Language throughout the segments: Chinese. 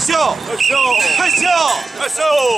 咻，嘿咻，嘿咻，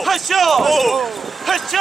嘿咻，嘿咻，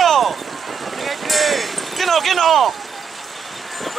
跟哦跟哦。我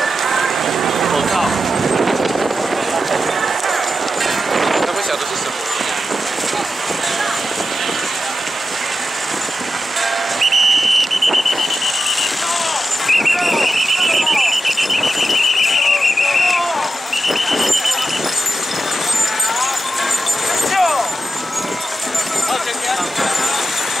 Ờ, Thank you.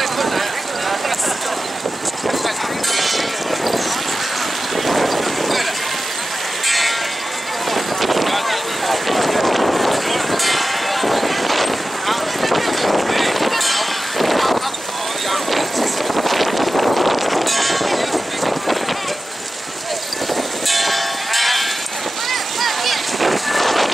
Thank.